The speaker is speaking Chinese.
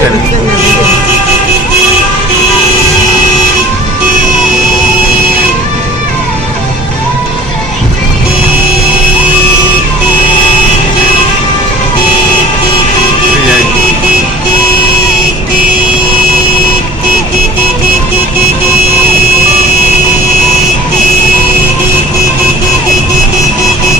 这